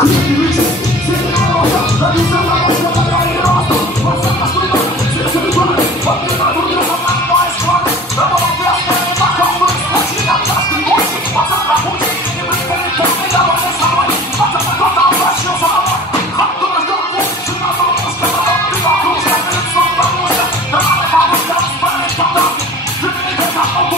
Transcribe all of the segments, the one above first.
Cool.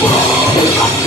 Wow.